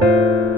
Música